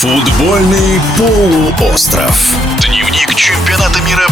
Футбольный полуостров. Дневник чемпионата мира.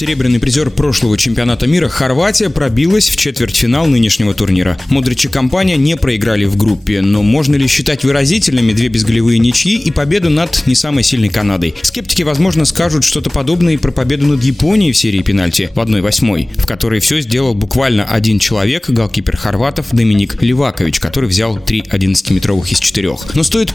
Серебряный призер прошлого чемпионата мира Хорватия пробилась в четвертьфинал нынешнего турнира. Модрич компания не проиграли в группе, но можно ли считать выразительными две безголевые ничьи и победу над не самой сильной Канадой? Скептики, возможно, скажут что-то подобное и про победу над Японией в серии пенальти в 1-8, в которой все сделал буквально один человек, голкипер хорватов Доминик Левакович, который взял три 11-метровых из четырех. Но стоит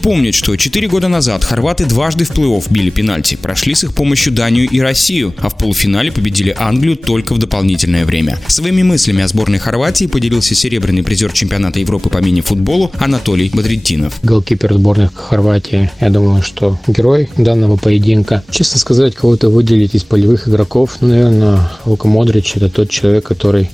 помнить, что 4 года назад хорваты дважды в плей-офф били пенальти, прошли с их помощью Данию и Россию, а в полуфинале победили Англию только в дополнительное время. Своими мыслями о сборной Хорватии поделился серебряный призер чемпионата Европы по мини-футболу Анатолий Бадриддинов. Голкипер сборной Хорватии, я думаю, что герой данного поединка. Честно сказать, кого-то выделить из полевых игроков, наверное, Лука Модрич – это тот человек, который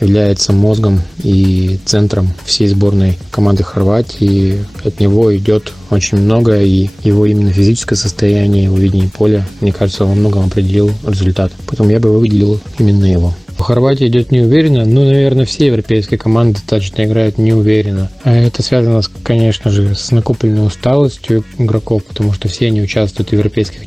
является мозгом и центром всей сборной команды Хорватии. От него идет очень много, и его именно физическое состояние, его видение поля, мне кажется, во многом определил результат. Поэтому я бы выделил именно его. Хорватия идет неуверенно, ну, наверное, все европейские команды достаточно играют неуверенно. А это связано, конечно же, с накопленной усталостью игроков, потому что все они участвуют в европейских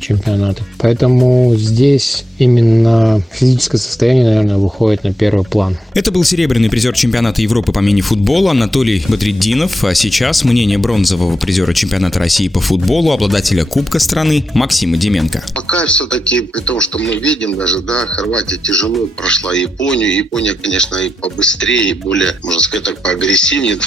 чемпионатах. Поэтому здесь именно физическое состояние, наверное, выходит на первый план. Это был серебряный призер чемпионата Европы по мини-футболу Анатолий Бадриддинов, а сейчас мнение бронзового призера чемпионата России по футболу, обладателя Кубка страны Максима Деменко. Пока все-таки, при том, что мы видим даже, да, Хорватия тяжело прошла Японию. Япония, конечно, и побыстрее, и более, можно сказать так, поагрессивнее в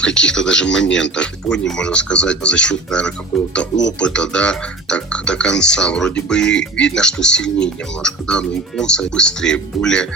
каких-то даже моментах. Япония, можно сказать, за счет, наверное, какого-то опыта, да, так до конца. Вроде бы и видно, что сильнее немножко, да, но японцы быстрее, более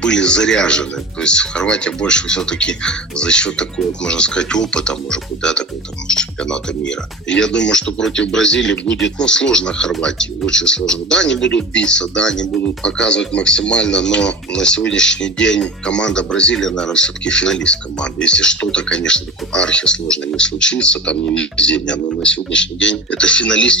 были заряжены. То есть Хорватия больше все-таки за счет такого, можно сказать, опыта, может быть, да, такого там, чемпионата мира. Я думаю, что против Бразилии будет, ну, сложно Хорватии, очень сложно. Да, они будут биться, да, они будут показывать максимально, но на сегодняшний день команда Бразилии, наверное, все-таки финалист команды. Если что-то, конечно, такое архисложно не случится, там не везение, но на сегодняшний день это финалист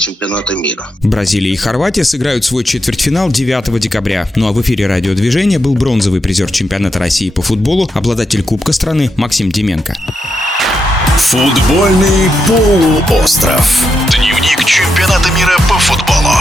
чемпионата мира. Бразилия и Хорватия сыграют свой четвертьфинал 9 декабря. Ну а в эфире радиодвижения был бронзовый бронзовый призер чемпионата России по футболу, обладатель Кубка страны Максим Деменко. Футбольный полуостров. Дневник чемпионата мира по футболу.